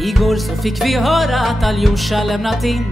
Igår så fick vi höra att Aljosha lämnat in.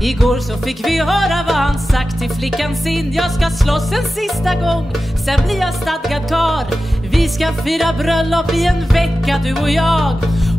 Igår så fick vi höra vad han sagt till flickan sin. Jag ska slåss en sista gång, sen blir jag stadgad kar. Vi ska fira bröllop i en vecka du och jag.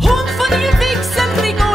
Hon får ingen vigselring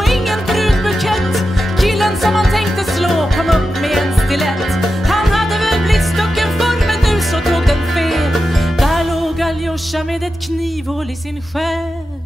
låg med ett knivhål i sin själ.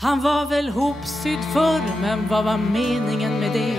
Han var väl hopsydd förr, men vad var meningen med det?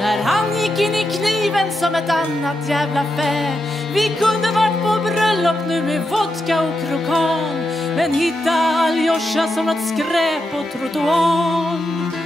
När han gick in i kniven som ett annat jävla fä. Vi kunde varit på bröllop nu med vodka och krokan Men hitta Aljosha som nåt skräp på trottoarn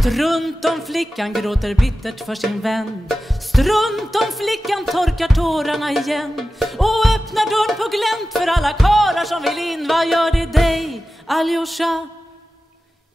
Strunt om flickan gråter bittert för sin vän. Strunt om flickan torkar tårarna igen. Och öppnar dörren på glänt för alla karar som vill in. Vad gör det dig, Aljosha?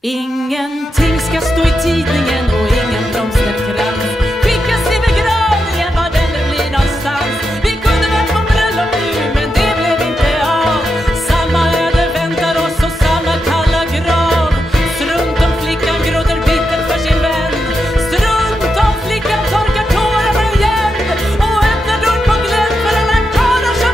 Ingenting ska stå i tidningen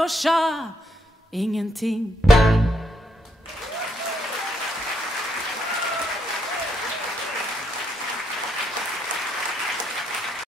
Aljosha? Ingenting